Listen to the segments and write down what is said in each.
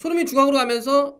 손흥민 중앙으로 가면서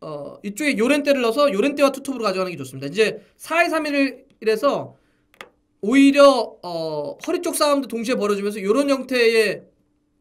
어, 이쪽에 요렌테를 넣어서 요렌테와 투톱으로 가져가는 게 좋습니다. 이제 4-2-3-1에서 오히려 어, 허리 쪽 싸움도 동시에 벌어지면서 이런 형태의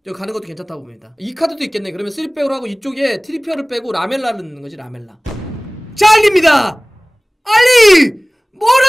저 가는 것도 괜찮다고 봅니다. 이 카드도 있겠네. 그러면 3백으로 하고 이쪽에 트리피어를 빼고 라멜라를 넣는 거지 라멜라. 자 알립니다. 알리 뭐라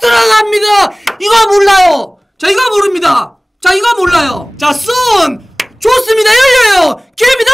들어갑니다. 이거 몰라요. 자 이거 모릅니다. 자 이거 몰라요. 자쏜 좋습니다. 열려요. 기회입니다.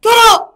돌아.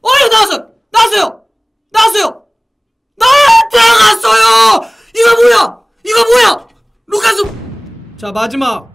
어이 나왔어. 나왔어요. 나왔어요. 나 들어갔어요. 이거 뭐야? 이거 뭐야? 루카스. 자 마지막.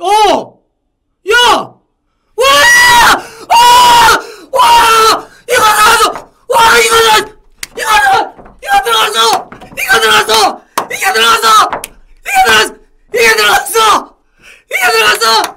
어. 야. 와! 와! 와! 이거 들어갔어. 와 이거 들 이거 들어 이거 들어갔어. 이거 들어갔어. 이게 들어갔어. 이게 들어갔어. 이게 들어갔어. 이게 들어갔어.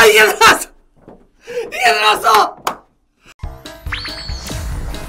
아 이게 들어갔어. 이게 들어갔어.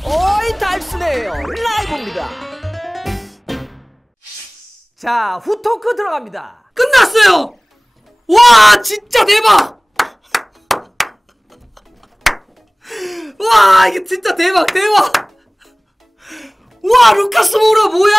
어이 달순해요 라이브입니다 자 후토크 들어갑니다 끝났어요. 와 진짜 대박. 와 이게 진짜 대박 대박. 와 루카스 모ura 뭐야?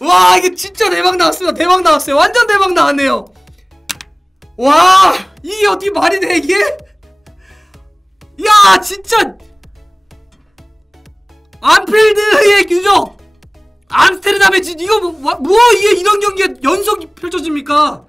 와 이게 진짜 대박 나왔습니다. 대박 나왔어요. 완전 대박 나왔네요. 와 이게 어떻게 말이 돼 이게? 야 진짜 안필드의 규정 암스테르담의 진 이거 뭐, 와- 뭐 이게 이런 경기에 연속이 펼쳐집니까?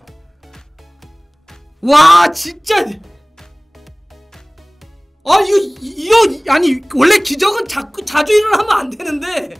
와 진짜 아 이거 이- 이거 아니 원래 기적은 자꾸 자주 일어나면 안 되는데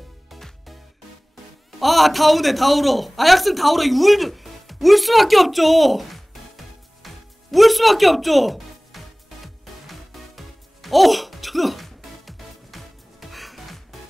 아 다우네 다우로. 아약스는 다우로. 울, 울 수밖에 없죠. 울 수밖에 없죠. 어 저도.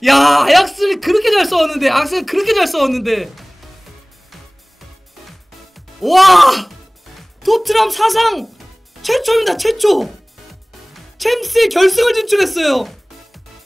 야 아약스를 그렇게 잘 싸웠는데 아약스를 그렇게 잘 싸웠는데. 와 토트넘 사상 최초입니다 최초. 챔스의 결승을 진출했어요.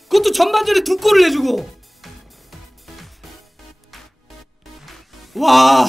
그것도 전반전에 두 골을 내주고 와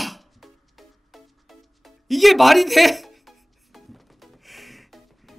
이게 말이 돼?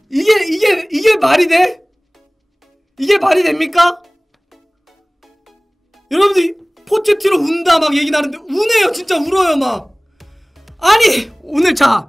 이게 이게 이게 말이 돼? 이게 말이 됩니까? 여러분들 포체티로 운다 막 얘기 나는데 우네요 진짜 울어요 막 아니 오늘 자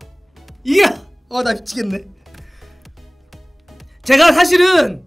이게 아나 미치겠네 제가 사실은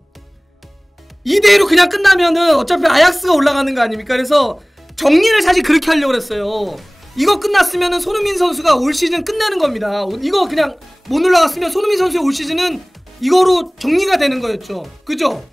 2대1로 그냥 끝나면은 어차피 아약스가 올라가는 거 아닙니까 그래서 정리를 사실 그렇게 하려고 그랬어요 이거 끝났으면은 손흥민 선수가 올 시즌 끝내는 겁니다 이거 그냥 못 올라갔으면 손흥민 선수의 올 시즌은 이거로 정리가 되는 거였죠 그죠?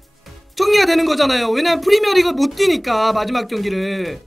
정리가 되는 거잖아요. 왜냐면 프리미어리그 못 뛰니까 마지막 경기를.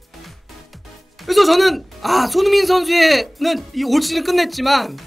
그래서 저는 아 손흥민 선수의는 이올 시즌 끝냈지만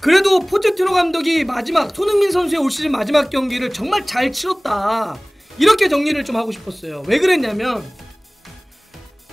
그래도 포체티노 감독이 마지막 손흥민 선수의 올 시즌 마지막 경기를 정말 잘 치렀다. 이렇게 정리를 좀 하고 싶었어요. 왜 그랬냐면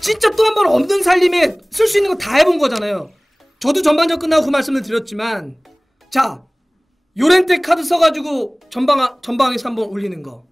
진짜 또 한 번 없는 살림에 쓸 수 있는 거 다 해본 거잖아요. 저도 전반전 끝나고 그 말씀을 드렸지만 자 요렌테 카드 써가지고 전방 전방에서 한번 올리는 거.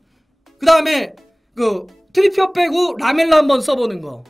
그 다음에 그 트리피어 빼고 라멜라 한번 써보는 거.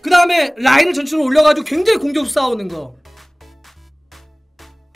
그 다음에 라인을 전체로 올려가지고 굉장히 공격수 싸우는 거.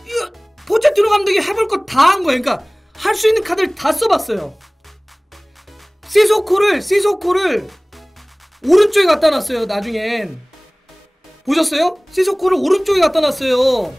이거 포체티노 감독이 해볼 거다한 거예요. 그러니까 할 수 있는 카드를 다 써봤어요. 시소코를 시소코를 오른쪽에 갖다 놨어요. 나중엔 보셨어요? 시소코를 오른쪽에 갖다 놨어요.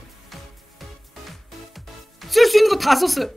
쓸 수 있는 거 다 썼어요.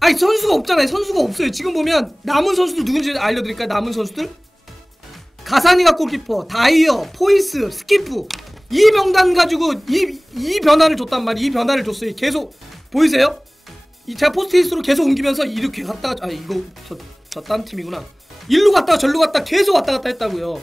아니 선수가 없잖아요. 선수가 없어요. 지금 보면 남은 선수들 누군지 알려드릴까요? 남은 선수들? 가사니가 골키퍼, 다이어, 포이스, 스킵 이 명단 가지고 이, 이 변화를 줬단 말이에요. 이 변화를 줬어요. 계속 보이세요? 이 제가 포스트잇으로 계속 옮기면서 이렇게 갔다가 아 이거 저 저 딴 팀이구나. 일로 갔다가 절로 갔다 계속 왔다 갔다 했다고요.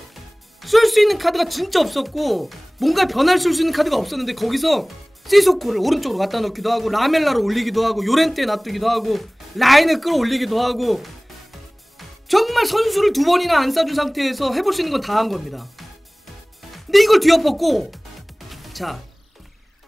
쓸 수 있는 카드가 진짜 없었고 뭔가 쓸수 있는 카드가 없었는데 거기서 시소코를 오른쪽으로 갖다 놓기도 하고 라멜라를 올리기도 하고 요렌테 놔두기도 하고 라인을 끌어올리기도 하고 정말 선수를 두 번이나 안 싸준 상태에서 해볼 수 있는 건 다 한 겁니다. 근데 이걸 뒤엎었고 자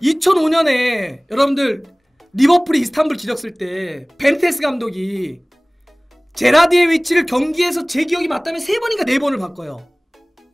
2005년에 여러분들 리버풀이 이스탄불 지렸을 때 벤테스 감독이 제라드의 위치를 경기에서 제 기억이 맞다면 세 번인가 네 번을 바꿔요.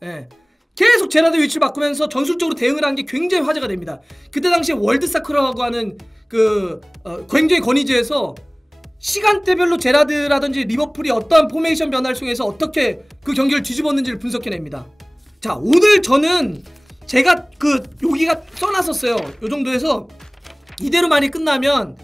예. 계속 제라드 위치를 바꾸면서 전술적으로 대응을 한 게 굉장히 화제가 됩니다. 그때 당시에 월드사커라고 하는 그 어, 굉장히 권위지에서 시간대별로 제라드라든지 리버풀이 어떠한 포메이션 변화를 통해서 어떻게 그 경기를 뒤집었는지를 분석해냅니다. 자 오늘 저는 제가 그 여기가 써놨었어요. 요 정도에서 이대로 많이 끝나면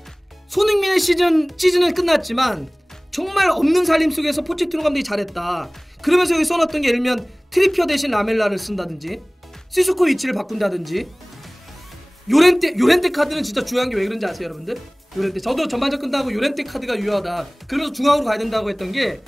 손흥민의 시즌 시즌은 끝났지만 정말 없는 살림 속에서 포체티노 감독이 잘했다. 그러면서 여기 써놨던 게 예를 들면 트리피어 대신 라멜라를 쓴다든지 시소코 위치를 바꾼다든지 요렌테 요렌테 카드는 진짜 중요한 게 왜 그런지 아세요, 여러분들? 요렌테 저도 전반전 끝나고 요렌테 카드가 유효하다. 그러면서 중앙으로 가야 된다고 했던 게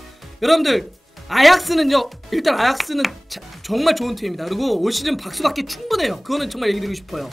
여러분들 아약스는요 일단 아약스는 자- 정말 좋은 팀입니다. 그리고 올 시즌 박수 받기 충분해요. 그거는 정말 얘기 드리고 싶어요.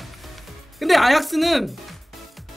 근데 아약스는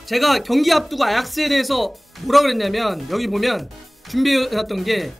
제가 경기 앞두고 아약스에 대해서 뭐라 그랬냐면 여기 보면 준비해놨던 게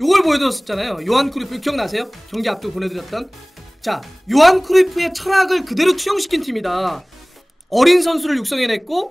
요걸 보여드렸었잖아요. 요한 크루이프 기억나세요? 경기 앞두고 보내드렸던 자 요한 크루이프의 철학을 그대로 투영시킨 팀이다. 어린 선수를 육성해냈고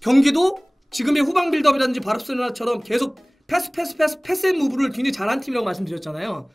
경기도 지금의 후방 build-up이라든지 바르셀로나처럼 계속 패스 패스 패스 pass and move를 굉장히 잘한 팀이라고 말씀드렸잖아요.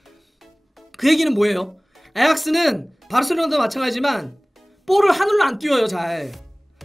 그 얘기는 뭐예요? 아약스는 바르셀로나도 마찬가지지만 볼을 하늘로 안 띄워요 잘.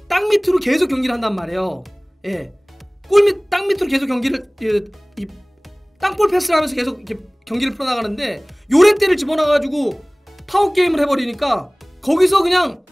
땅 밑으로 계속 경기를 한단 말이에요. 예. 골밑 땅 밑으로 계속 경기를 이, 이 땅볼 패스를 하면서 계속 이렇게 경기를 풀어나가는데 요렌테를 집어넣어가지고 파워 게임을 해버리니까 거기서 그냥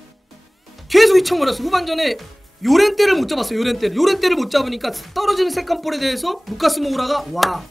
계속 휘청거렸어. 후반전에 요렌테를 못 잡았어요. 요렌테를 요렌테를 못 잡으니까 떨어지는 second ball에 대해서 루카스 모우라가 와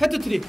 해트트릭.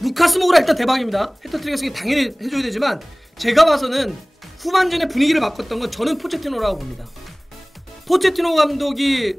루카스 모우라 일단 대박입니다. 해트트릭해서 당연히 해줘야 되지만 제가 봐서는 후반전에 분위기를 바꿨던 건 저는 포체티노라고 봅니다. 포체티노 감독이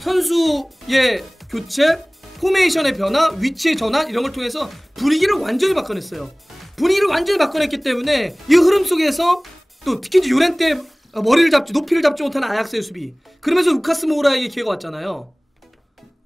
선수의 교체, 포메이션의 변화, 위치의 전환 이런 걸 통해서 분위기를 완전히 바꿔냈어요. 분위기를 완전히 바꿔냈기 때문에 이 흐름 속에서 또 특히 요렌테 머리를 잡지 높이를 잡지 못하는 아약스의 수비 그러면서 루카스 모우라에게 기회가 왔잖아요.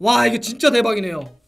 와 이게 진짜 대박이네요.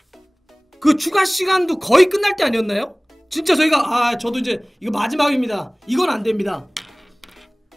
그 추가 시간도 거의 끝날 때 아니었나요? 진짜 저희가 아 저도 이제 이거 마지막입니다. 이건 안 됩니다.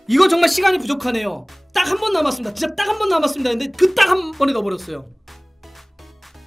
이거 정말 시간이 부족하네요. 딱 한 번 남았습니다. 진짜 딱 한 번 남았습니다. 근데 그 딱 한 번에 넣어버렸어요.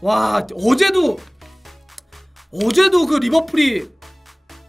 와 어제도 어제도 그 리버풀이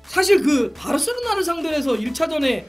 사실 그 바르셀로나를 상대로 해서 1차전에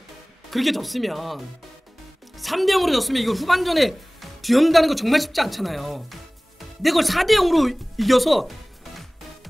그렇게 졌으면 3대 0으로 졌으면 이거 후반전에 뒤엎는다는 거 정말 쉽지 않잖아요. 근데 그걸 4대 0으로 이겨서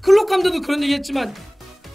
클럽 감독도 그런 얘기 했지만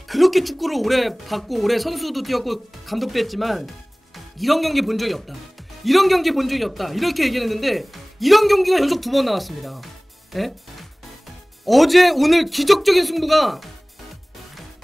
그렇게 축구를 오래 봤고 오래 선수도 뛰었고 감독도 했지만 이런 경기 본 적이 없다. 이런 경기 본 적이 없다. 이렇게 얘기했는데 이런 경기가 연속 두 번 나왔습니다. 예? 어제 오늘 기적적인 승부가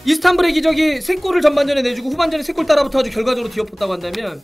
이스탄불의 기적이 세 골을 전반전에 내주고 후반전에 세골 따라붙어 가지고 결과적으로 뒤엎었다고 한다면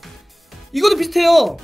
이것도 비슷해요.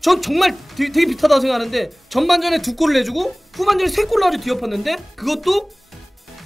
전 정말 되게, 되게 비슷하다고 생각하는데 전반전에 두 골을 내주고 후반전에 세 골을 아주 뒤엎었는데 그것도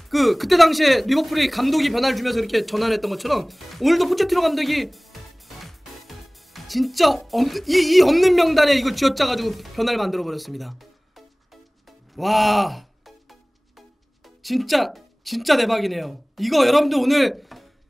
그 그때 당시에 리버풀이 감독이 변화를 주면서 이렇게 전환했던 것처럼 오늘도 포체티노 감독이 진짜 없는, 이, 이 없는 명단에 이걸 쥐어짜가지고 변화를 만들어 버렸습니다. 와 진짜 진짜 대박이네요. 이거 여러분들 오늘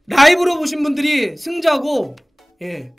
라이브로 보신 분들이 승자고 예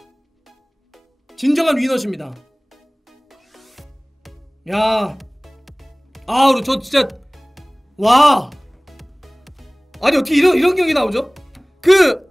진정한 위너십니다. 야, 아, 그리고 저 진짜 와, 아니 어떻게 이런 이런 경기 나오죠? 그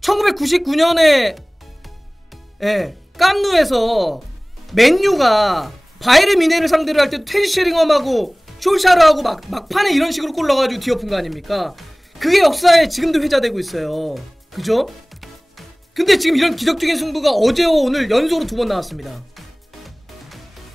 1999년에 예 깜누에서 맨유가 바이에른 미네를 상대로 할때 테디 쉐링엄하고 숄샤르하고 막 막판에 이런 식으로 골 넣어가지고 뒤엎은 거 아닙니까? 그게 역사에 지금도 회자되고 있어요. 그죠? 근데 지금 이런 기적적인 승부가 어제와 오늘 연속으로 두 번 나왔습니다.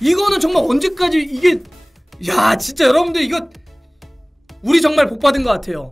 이거는 정말 언제까지 이게 야 진짜 여러분들 이거 우리 정말 복 받은 것 같아요.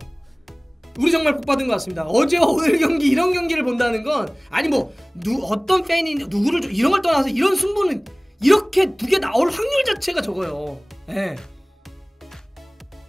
우리 정말 복 받은 것 같습니다. 어제와 오늘 경기 이런 경기를 본다는 건 아니 뭐 누, 어떤 팬이 누구를 좀- 이런 걸 떠나서 이런 승부는 이렇게 두 개 나올 확률 자체가 적어요. 예.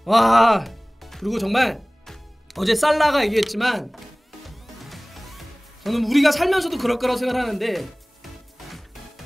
와 그리고 정말 어제 살라가 얘기했지만 저는 우리가 살면서도 그럴 거라고 생각하는데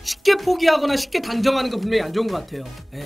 쉽게 포기하거나 쉽게 단정하는 건 분명히 안 좋은 것 같아요. 예.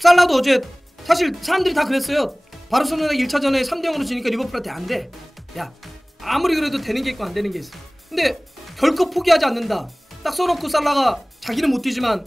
살라도 어제 사실 사람들이 다 그랬어요. 바르셀로나 1차전에 3대 0으로 지니까 리버풀한테 안 돼. 야 아무리 그래도 되는 게 있고 안 되는 게 있어. 근데 결코 포기하지 않는다. 딱 써놓고 살라가 자기는 못 뛰지만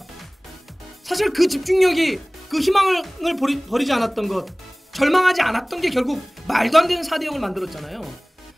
사실 그 집중력이 그 희망을 버리, 버리지 않았던 것 절망하지 않았던 게 결국 말도 안 되는 4대 0을 만들었잖아요.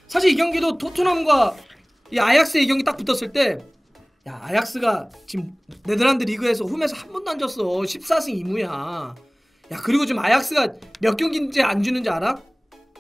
사실 이 경기도 토트넘과 이 아약스의 이 경기 딱 붙었을 때 야 아약스가 지금 네덜란드 리그에서 홈에서 한 번도 안 졌어 14승 2무야 야 그리고 지금 아약스가 몇 경기인지 안 주는지 알아?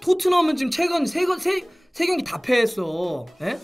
토트넘은 지금 최근 세, 건- 세, 세 경기 다 패했어. 예?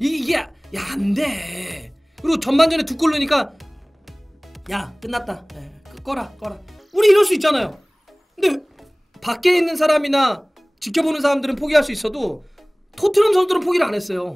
이- 이게 야 안돼. 그리고 전반전에 두 골 넣으니까 야 끝났다. 예, 끄- 꺼라 꺼라. 우리 이럴 수 있잖아요. 근데 밖에 있는 사람이나 지켜보는 사람들은 포기할 수 있어도 토트넘 선수들은 포기를 안 했어요.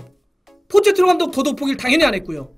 포체티노 감독 더더욱 포기를 당연히 안 했고요.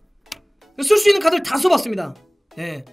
쓸 수 있는 카드를 다 써봤습니다. 예.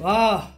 와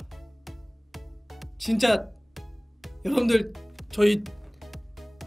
진짜 여러분들 저희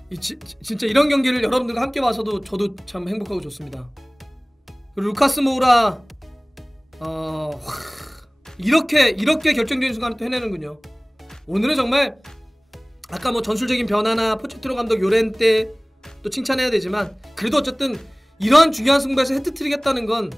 이 지- 지- 진짜 이런 경기를 여러분들과 함께 봐서도 저도 참 행복하고 좋습니다. 루카스 모우라 어 하, 이렇게 이렇게 결정적인 순간을 또 해내는군요. 오늘은 정말 아까 뭐 전술적인 변화나 포체티노 감독 요렌 때 또 칭찬해야 되지만 그래도 어쨌든 이러한 중요한 승부에서 헤트트릭 했다는 건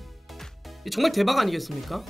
정말 대박 아니겠습니까?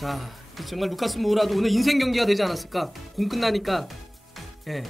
자 정말 루카스 모우라도 오늘 인생 경기가 되지 않았을까? 공 끝나니까 예.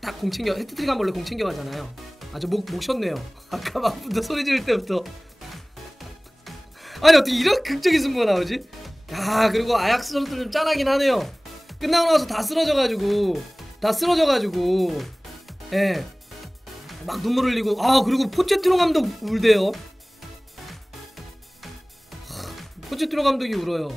딱 공 챙겨 해트트릭 하면 원래 공 챙겨 가잖아요. 아주 목, 목 쉬었네요. 아까 막부터 소리 지를 때부터 아니 어떻게 이런 극적인 승부가 나오지? 야 그리고 아약스 선수들 좀 짠하긴 하네요. 끝나고 나서 다 쓰러져가지고 다 쓰러져가지고 예. 막 눈물 흘리고 아 그리고 포체티노 감독 울대요. 하, 포체티노 감독이 울어요.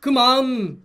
그 마음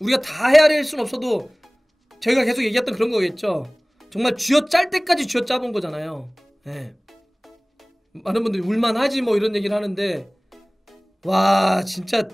우리가 다 헤아릴 순 없어도 저희가 계속 얘기했던 그런 거겠죠. 정말 쥐어 짤 때까지 쥐어 짜본 거잖아요. 예. 많은 분들이 울만하지 뭐 이런 얘기를 하는데 와 진짜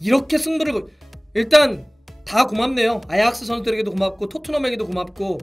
이렇게 승부를 걸- 일단 다 고맙네요. 아약스 선수들에게도 고맙고 토트넘에게도 고맙고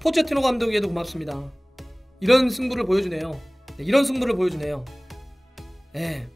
포체티노 감독에게도 고맙습니다. 이런 승부를 보여주네요. 네, 이런 승부를 보여주네요. 예.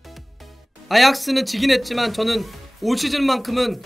아약스는 지긴 했지만 저는 올 시즌만큼은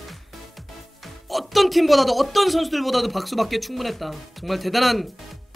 어떤 팀보다도 어떤 선수들보다도 박수받기에 충분했다. 정말 대단한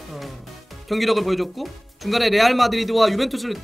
어, 경기력을 보여줬고 중간에 레알 마드리드와 유벤투스를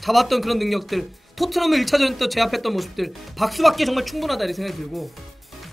잡았던 그런 능력들 토트넘을 1차전에 또 제압했던 모습들 박수받기에 정말 충분하다 이 생각이 들고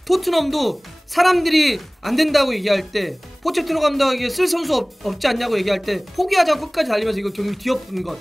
토트넘도 사람들이 안 된다고 얘기할 때 포체티노 감독에게 쓸 선수 없, 없지 않냐고 얘기할 때 포기하지 않고 끝까지 달리면서 이거 경기 뒤엎은 것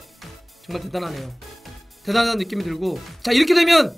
정말 대단하네요. 대단한 느낌이 들고 자 이렇게 되면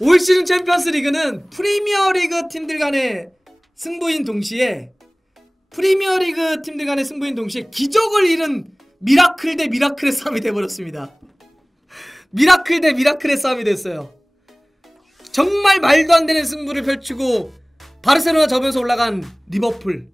올 시즌 챔피언스 리그는 프리미어 리그 팀들 간의 승부인 동시에 프리미어 리그 팀들 간의 승부인 동시에 기적을 이룬 miracle 대 miracle의 싸움이 돼버렸습니다. miracle 대 miracle의 싸움이 됐어요. 정말 말도 안 되는 승부를 펼치고 바르셀로나 잡아서 올라간 리버풀.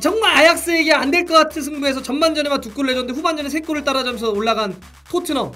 정말 아약스에게 안 될 것 같은 승부에서 전반전에만 두 골을 내줬는데 후반전에 세 골을 따라잡으면서 올라간 토트넘.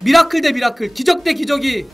miracle 대 miracle, 기적 대 기적이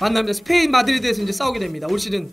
만납니다. 스페인 마드리드에서 이제 싸우게 됩니다. 올 시즌.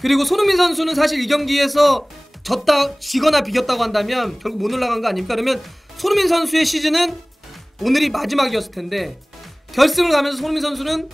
그리고 손흥민 선수는 사실 이 경기에서 졌다, 지거나 비겼다고 한다면 결국 못 올라간 거 아닙니까? 그러면 손흥민 선수의 시즌은 오늘이 마지막이었을 텐데 결승을 가면서 손흥민 선수는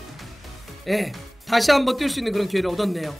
예 다시 한번 뛸 수 있는 그런 기회를 얻었네요.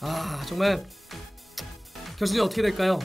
아 정말 결승이 어떻게 될까요?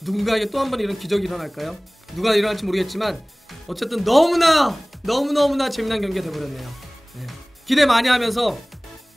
누군가에게 또 한 번 이런 기적이 일어날까요? 누가 일어날지 모르겠지만 어쨌든 너무나 너무 너무나 재미난 경기가 돼버렸네요. 네. 기대 많이 하면서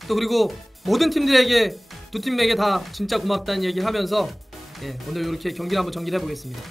또 그리고 모든 팀들에게 두 팀에게 다 진짜 고맙다는 얘기를 하면서 예, 오늘 이렇게 경기를 한번 정리해 보겠습니다.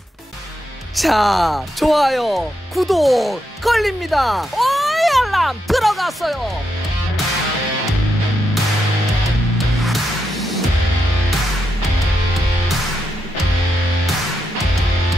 자, 좋아요, 구독 걸립니다. 오이 알람 들어갔어요.